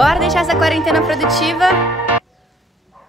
Bora deixar essa quarentena produtiva?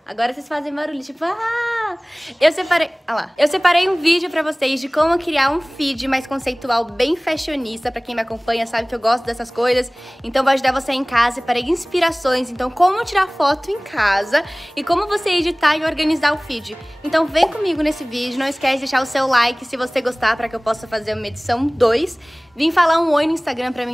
Agora vocês fazem barulho, tipo, ah! Eu separei, ah lá. Eu separei um vídeo pra vocês de como criar um feed mais conceitual, bem fashionista. Pra quem me acompanha sabe que eu gosto dessas coisas. Então vou ajudar você em casa. Separei inspirações, então como tirar foto em casa e como você editar e organizar o feed. Então vem comigo nesse vídeo. Não esquece de deixar o seu like se você gostar pra que eu possa fazer uma edição 2. Vim falar um oi no Instagram pra mim,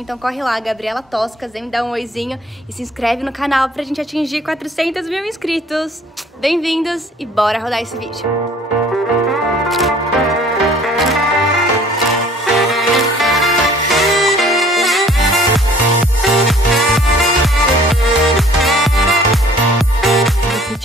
então corre lá, Gabriela Toscas, vem me dar um oizinho e se inscreve no canal pra gente atingir 400 mil inscritos. Bem-vindos e bora rodar esse vídeo.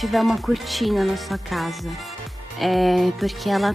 Tiver uma cortina na sua casa, é porque ela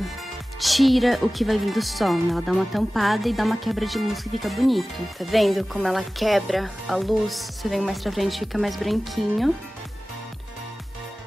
tira o que vai vir do sol, né? Ela dá uma tampada e dá uma quebra de luz que fica bonito. Tá vendo como ela quebra a luz? Você vem mais pra frente, fica mais branquinho.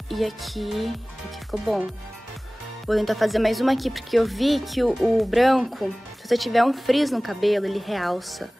E aqui, aqui ficou bom. Vou tentar fazer mais uma aqui, porque eu vi que o, o branco, se você tiver um frizz no cabelo, ele realça.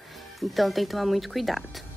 Então tem que tomar muito cuidado.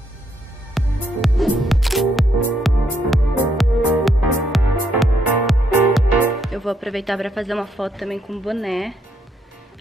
Vou aproveitar para fazer uma foto também com boné.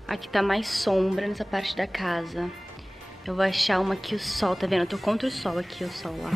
Aqui tá mais sombra nessa parte da casa. Eu vou achar uma que o sol, tá vendo? Eu tô contra o sol aqui, o sol lá.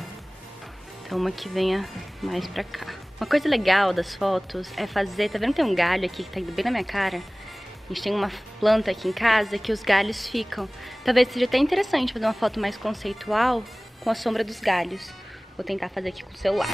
Então uma que venha mais pra cá. Uma coisa legal das fotos é fazer, tá vendo tem um galho aqui que tá indo bem na minha cara? A gente tem uma planta aqui em casa que os galhos ficam. Talvez seja até interessante fazer uma foto mais conceitual com a sombra dos galhos. Vou tentar fazer aqui com o celular.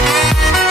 Música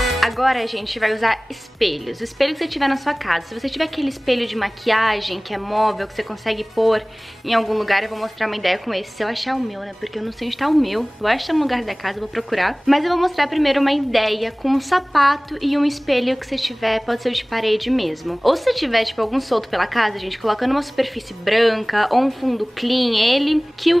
Agora a gente vai usar espelhos. O espelho que você tiver na sua casa. Se você tiver aquele espelho de maquiagem que é móvel, que você consegue pôr em algum lugar, eu vou mostrar uma ideia com esse. Se eu achar o meu, né? Porque eu não sei onde tá o meu. Eu acho que tá no lugar da casa, eu vou procurar. Mas eu vou mostrar primeiro uma ideia com um sapato e um espelho que você tiver, pode ser de parede mesmo. Ou se você tiver, tipo, algum solto pela casa, gente, coloca numa superfície branca ou um fundo clean ele, que o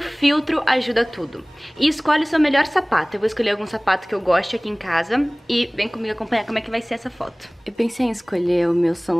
filtro ajuda tudo. E escolhe o seu melhor sapato. Eu vou escolher algum sapato que eu goste aqui em casa e vem comigo acompanhar acompanhar como é que vai ser essa foto. Eu pensei em escolher o meu Saint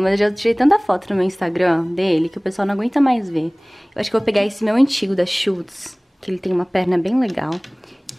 mas eu já tirei tanta foto no meu Instagram dele que o pessoal não aguenta mais ver. Eu acho que eu vou pegar esse meu antigo da Schultz, que ele tem uma perna bem legal,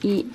e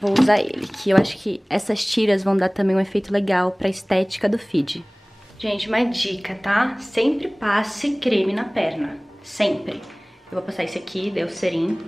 vou usar ele, que eu acho que essas tiras vão dar também um efeito legal pra estética do feed. Gente, uma dica, tá? Sempre passe creme na perna, sempre. Eu vou passar esse aqui, deu serim.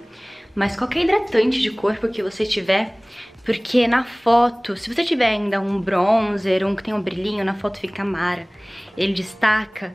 Mas qualquer hidratante de corpo que você tiver, porque na foto, se você tiver ainda um bronzer, um que tem um brilhinho, na foto fica mara. Ele destaca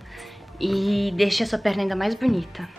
e deixa a sua perna ainda mais bonita.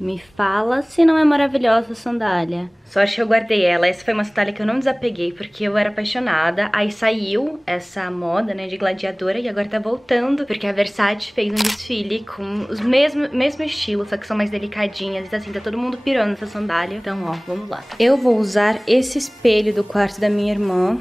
Me fala se não é maravilhosa a sandália. Sorte que eu guardei ela. Essa foi uma sandália que eu não desapeguei porque eu era apaixonada. Aí saiu essa moda, né, de gladiadora e agora tá voltando porque a Versace fez um desfile com os mesmos mesmo estilo, só que são mais delicadinhas. E assim, tá todo mundo pirando essa sandália. Então, ó, vamos lá. Eu vou usar esse espelho do quarto da minha irmã.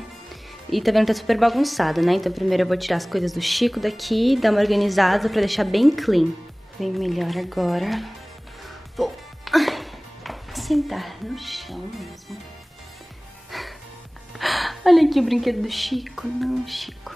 E tá vendo, tá super bagunçado, né? Então primeiro eu vou tirar as coisas do Chico daqui, dar uma organizada pra deixar bem clean. Bem melhor agora. Vou sentar no chão mesmo. Olha aqui o brinquedo do Chico. Não, Chico.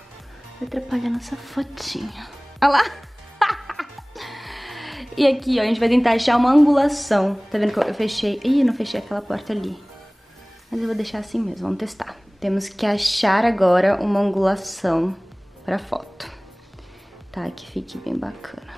Vai atrapalhar nossa fotinha. Olha lá. e aqui, ó, a gente vai tentar achar uma angulação. Tá vendo que eu fechei? Ih, não fechei aquela porta ali. Mas eu vou deixar assim mesmo, vamos testar. Temos que achar agora uma angulação pra foto. Tá, que fique bem bacana.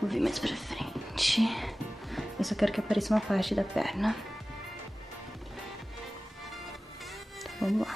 Vou vir mais pra frente. Eu só quero que apareça uma parte da perna. Então, vamos lá.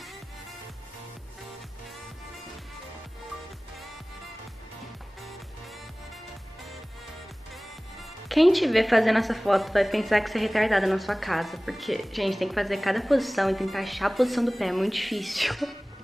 Quem te vê fazendo essa foto vai pensar que você é retardada na sua casa, porque, gente, tem que fazer cada posição e tentar achar a posição do pé, é muito difícil.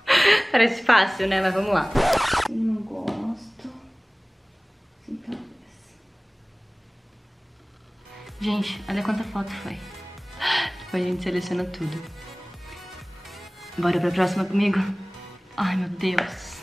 Parece fácil, né? Mas vamos lá. Não gosto. Então... Gente, olha quanta foto foi. Depois a gente seleciona tudo. Bora pra próxima comigo? Ai, meu Deus.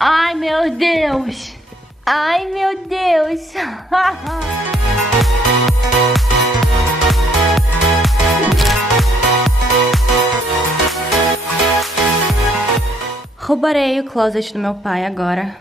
Ai, meu Deus. Ai, meu Deus. Roubarei o closet do meu pai agora.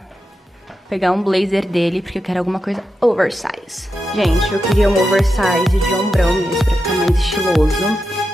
Pegar um blazer dele, porque eu quero alguma coisa oversize. Gente, eu queria um oversize de ombrão mesmo, pra ficar mais estiloso.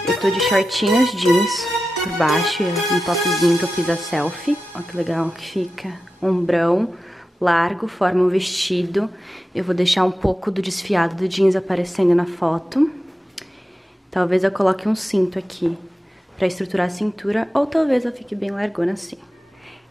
Eu tô de shortinhos jeans por baixo, um topzinho que eu fiz a selfie. Olha que legal que fica. Ombrão largo, forma um vestido. Eu vou deixar um pouco do desfiado do jeans aparecendo na foto. Talvez eu coloque um cinto aqui pra estruturar a cintura, ou talvez eu fique bem largona assim.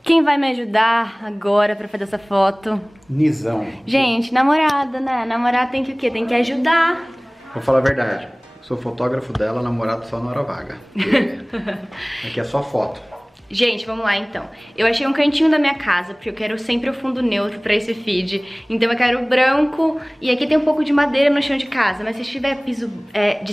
Quem vai me ajudar agora pra fazer essa foto? Nizão. Gente, namorada, né? Namorada tem que o quê? Tem que ajudar. Vou falar a verdade. Sou fotógrafo dela, namorado só na hora vaga. Aqui é só foto. Gente, vamos lá então. Eu achei um cantinho da minha casa, porque eu quero sempre o fundo neutro pra esse feed. Então eu quero branco, e aqui tem um pouco de madeira no chão de casa, mas se tiver piso é, de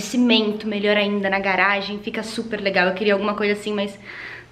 cimento, melhor ainda, na garagem, fica super legal. Eu queria alguma coisa assim, mas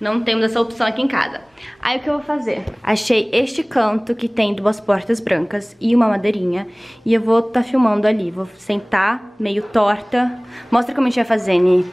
não temos essa opção aqui em casa. Aí o que eu vou fazer? Achei este canto que tem duas portas brancas e uma madeirinha. E eu vou estar tá filmando ali. Vou sentar meio torta. Mostra como a gente vai fazer, Ni.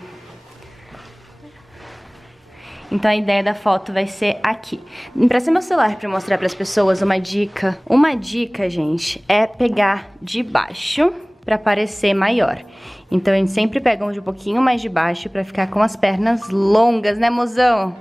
Então a ideia da foto vai ser aqui. Empresta meu celular pra mostrar pras pessoas uma dica. Uma dica, gente, é pegar de baixo pra parecer maior. Então a gente sempre pega um de um pouquinho mais de baixo pra ficar com as pernas longas, né, mozão?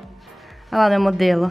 Olha lá meu modelo.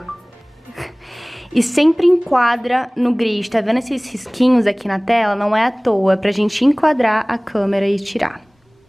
E sempre enquadra no grid, tá vendo esses risquinhos aqui na tela? Não é à toa, é pra gente enquadrar a câmera e tirar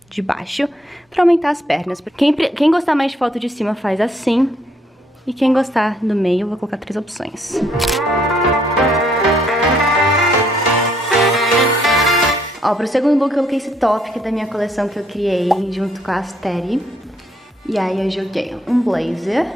de baixo para aumentar as pernas. Quem, quem gostar mais de foto de cima faz assim. E quem gostar do meio, vou colocar três opções. Ó, pro segundo look eu coloquei esse top que é da minha coleção que eu criei junto com a Asteri. E aí eu joguei um blazer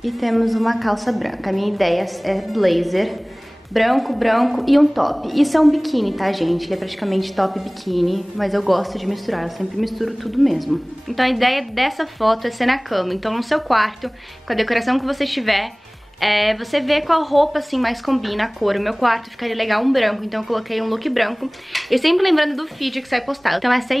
e temos uma calça branca. A minha ideia é blazer branco, branco e um top. Isso é um biquíni, tá, gente? Ele é praticamente top biquíni, mas eu gosto de misturar, eu sempre misturo tudo mesmo. Então a ideia dessa foto é ser na cama, então no seu quarto, com a decoração que você tiver, é, você vê qual roupa assim mais combina a cor. O meu quarto ficaria legal um branco, então eu coloquei um look branco. E sempre lembrando do feed que sai postado. Então essa é a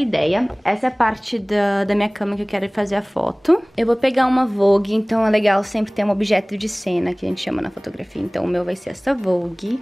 ideia. Essa é a parte da, da minha cama que eu quero fazer a foto. Eu vou pegar uma Vogue, então é legal sempre ter um objeto de cena, que a gente chama na fotografia. Então o meu vai ser essa Vogue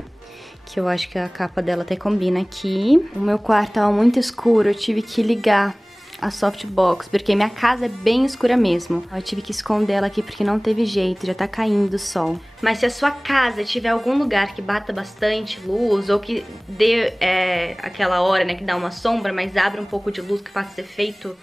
que eu acho que a capa dela até combina aqui. O meu quarto tava muito escuro, eu tive que ligar a softbox, porque minha casa é bem escura mesmo. Eu tive que esconder ela aqui porque não teve jeito, já tá caindo o sol. Mas se a sua casa tiver algum lugar que bata bastante luz, ou que dê é, aquela hora, né, que dá uma sombra, mas abre um pouco de luz que faça esse efeito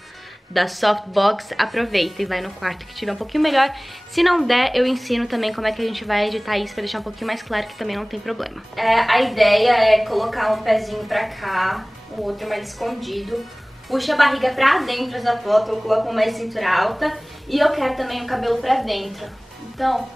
da softbox, aproveita e vai no quarto que tiver um pouquinho melhor. Se não der, eu ensino também como é que a gente vai editar isso pra deixar um pouquinho mais claro que também não tem problema. É, a ideia é colocar um pezinho pra cá, o outro mais escondido, puxa a barriga pra dentro dessa foto, eu coloco mais cintura alta e eu quero também o cabelo pra dentro. Então,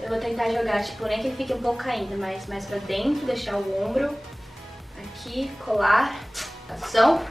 eu vou tentar jogar, tipo, nem que fique um pouco caindo, mas mais pra dentro, deixar o ombro aqui, colar, ação.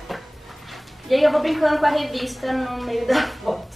E aí eu vou brincando com a revista no meio da foto.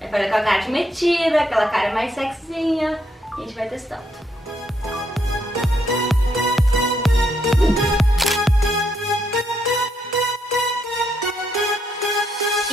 É fazer aquela cara de metida, aquela cara mais sexinha, e a gente vai testando.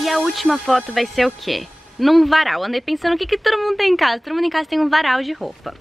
E a última foto vai ser o quê? Num varal. Andei pensando o que, que todo mundo tem em casa. Todo mundo em casa tem um varal de roupa.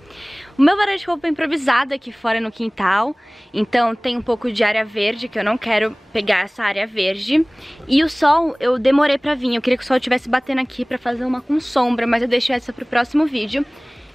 O meu varal de roupa é improvisado aqui fora no quintal. Então tem um pouco de área verde, que eu não quero pegar essa área verde. E o sol eu demorei pra vir. Eu queria que o sol estivesse batendo aqui pra fazer uma com sombra, mas eu deixo essa pro próximo vídeo.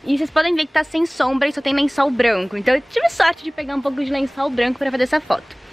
E vocês podem ver que tá sem sombra e só tem lençol branco. Então eu tive sorte de pegar um pouco de lençol branco pra fazer essa foto.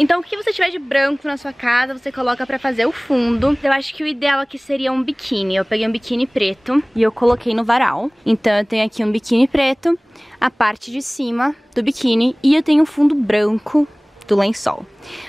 Então o que você tiver de branco na sua casa, você coloca pra fazer o fundo. Eu acho que o ideal aqui seria um biquíni. Eu peguei um biquíni preto e eu coloquei no varal. Então eu tenho aqui um biquíni preto, a parte de cima do biquíni e eu tenho um fundo branco do lençol.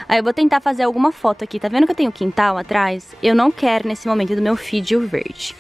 Aí eu vou tentar fazer alguma foto aqui. Tá vendo que eu tenho quintal atrás? Eu não quero nesse momento do meu feed o verde.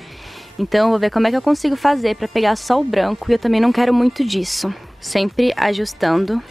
Então eu vou ver como é que eu consigo fazer pra pegar só o branco e eu também não quero muito disso. Sempre ajustando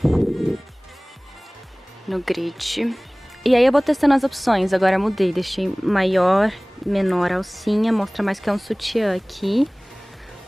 no grid. E aí eu vou testando as opções, agora mudei, deixei maior, menor alcinha, mostra mais que é um sutiã aqui.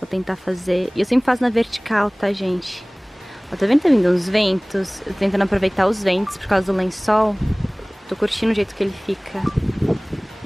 Vou tentar fazer, e eu sempre faço na vertical, tá gente? Ó, tá vendo tá vindo uns ventos? Eu tô tentando aproveitar os ventos por causa do lençol. Tô curtindo o jeito que ele fica.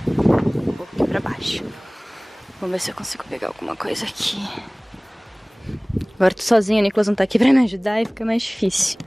Um pouco aqui pra baixo. Vamos ver se eu consigo pegar alguma coisa aqui. Agora tô sozinha, o Nicolas não tá aqui pra me ajudar e fica mais difícil.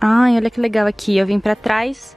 Ai, olha que legal aqui, eu vim pra trás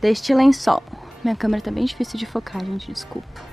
deste lençol. Minha câmera tá bem difícil de focar, gente, desculpa.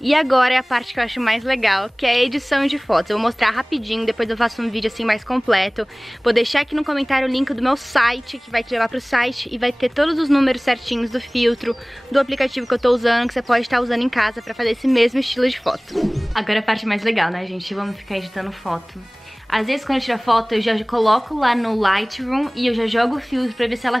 E agora é a parte que eu acho mais legal, que é a edição de fotos. Eu vou mostrar rapidinho, depois eu faço um vídeo assim mais completo. Vou deixar aqui no comentário o link do meu site, que vai te levar pro site e vai ter todos os números certinhos do filtro, do aplicativo que eu tô usando, que você pode estar usando em casa pra fazer esse mesmo estilo de foto. Agora é a parte mais legal, né, gente? Vamos ficar editando foto. Às vezes quando eu tiro a foto eu já coloco lá no Lightroom e eu já jogo o filtro pra ver se ela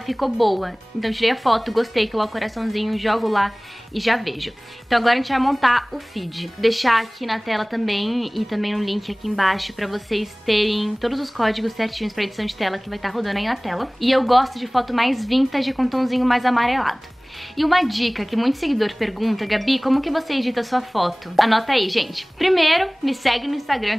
ficou boa. Então tirei a foto, gostei, coloco o coraçãozinho, jogo lá e já vejo. Então agora a gente vai montar o feed. Deixar aqui na tela também e também no link aqui embaixo pra vocês terem todos os códigos certinhos pra edição de tela que vai estar tá rodando aí na tela. E eu gosto de foto mais vintage com tomzinho mais amarelado. E uma dica que muito seguidor pergunta, Gabi, como que você edita sua foto? Anota aí, gente. Primeiro, me segue no Instagram,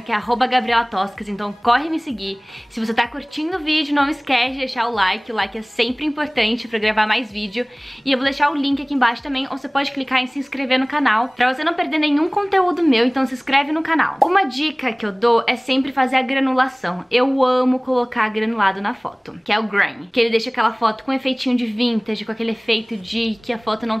que é @gabriela_toscas, então corre me seguir. Se você tá curtindo o vídeo, não esquece de deixar o like, o like é sempre importante pra gravar mais vídeo. E eu vou deixar o link aqui embaixo também, ou você pode clicar em se inscrever no canal, pra você não perder nenhum conteúdo meu, então se inscreve no canal. Uma dica que eu dou é sempre fazer a granulação. Eu amo colocar granulado na foto, que é o grain, que ele deixa aquela foto com efeitinho de vintage, com aquele efeito de que a foto não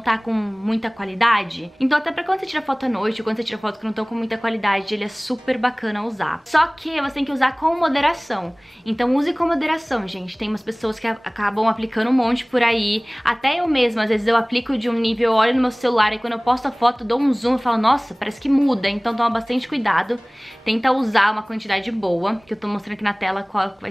tá com muita qualidade. Então até pra quando você tira foto à noite ou quando você tira foto que não estão com muita qualidade, ele é super bacana usar. Só que você tem que usar com moderação. Então use com moderação, gente. Tem umas pessoas que acabam aplicando um monte por aí. Até eu mesma, às vezes eu aplico de um nível, olho no meu celular e quando eu posto a foto, dou um zoom e falo, nossa, parece que muda. Então toma bastante cuidado. Tenta usar uma quantidade boa, que eu tô mostrando aqui na tela qual vai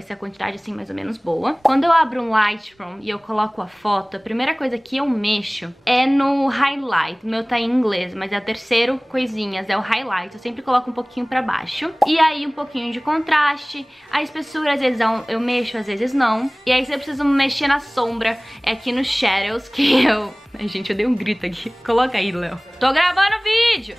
ser a quantidade assim mais ou menos boa. Quando eu abro um Lightroom e eu coloco a foto, a primeira coisa que eu mexo é no highlight. O meu tá em inglês, mas é o terceiro coisinhas, é o highlight. Eu sempre coloco um pouquinho pra baixo. E aí um pouquinho de contraste. A espessura às vezes eu mexo, às vezes não. E aí você precisa mexer na sombra, é aqui no shadows, que eu Ai, gente, eu dei um grito aqui. Coloca aí, Léo. Tô gravando vídeo!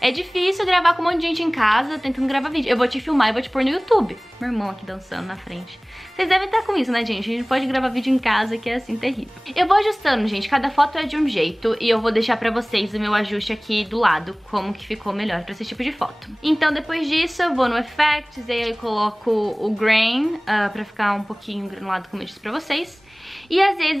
É difícil gravar com um monte de gente em casa tentando gravar vídeo. Eu vou te filmar e vou te pôr no YouTube. Meu irmão aqui dançando na frente. Vocês devem estar com isso, né, gente? A gente pode gravar vídeo em casa que é assim, terrível. Eu vou ajustando, gente. Cada foto é de um jeito e eu vou deixar pra vocês o meu ajuste aqui do lado, como que ficou melhor pra esse tipo de foto. Então, depois disso, eu vou no Effects e aí eu coloco o Grain uh, pra ficar um pouquinho granulado, como eu disse pra vocês. E às vezes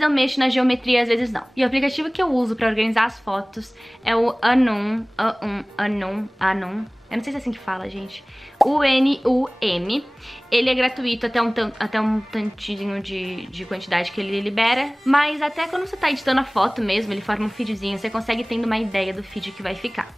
eu mexo na geometria, às vezes não. E o aplicativo que eu uso pra organizar as fotos é o Anum, Anum, Anum, Anum. Eu não sei se é assim que fala, gente. U-N-U-M. Ele é gratuito até um, até um tantinho de, de quantidade que ele libera. Mas até quando você tá editando a foto mesmo, ele forma um feedzinho, você consegue tendo uma ideia do feed que vai ficar.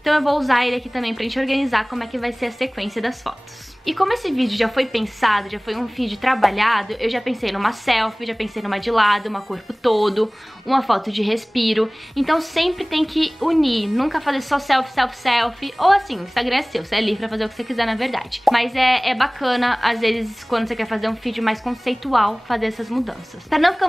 Então eu vou usar ele aqui também pra gente organizar como é que vai ser a sequência das fotos. E como esse vídeo já foi pensado, já foi um vídeo trabalhado, eu já pensei numa selfie, já pensei numa de lado, uma corpo todo, uma foto de respiro. Então sempre tem que unir, nunca fazer só selfie, selfie, selfie. Ou assim, o Instagram é seu, você é livre pra fazer o que você quiser na verdade. Mas é, é bacana, às vezes, quando você quer fazer um vídeo mais conceitual, fazer essas mudanças. Pra não ficar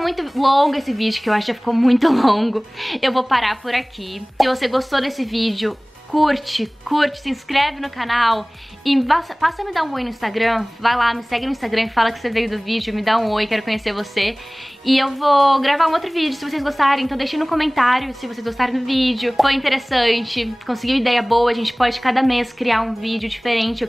muito longo esse vídeo, que eu acho que já ficou muito longo, eu vou parar por aqui. Se você gostou desse vídeo, curte, curte, se inscreve no canal e passa a me dar um oi no Instagram, vai lá, me segue no Instagram e fala que você veio do vídeo, me dá um oi, quero conhecer você. E eu vou gravar um outro vídeo se vocês gostarem, então deixe no comentário se vocês gostaram do vídeo, foi interessante, conseguiu ideia boa, a gente pode cada mês criar um vídeo diferente, eu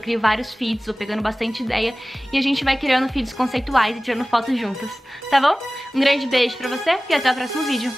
crio vários feeds, vou pegando bastante ideia. E a gente vai criando feeds conceituais e tirando fotos juntas, tá bom? Um grande beijo pra você e até o próximo vídeo.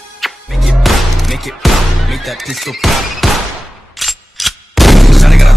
Make it, make it, make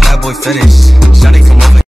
bad boy fetish. Shawty come over.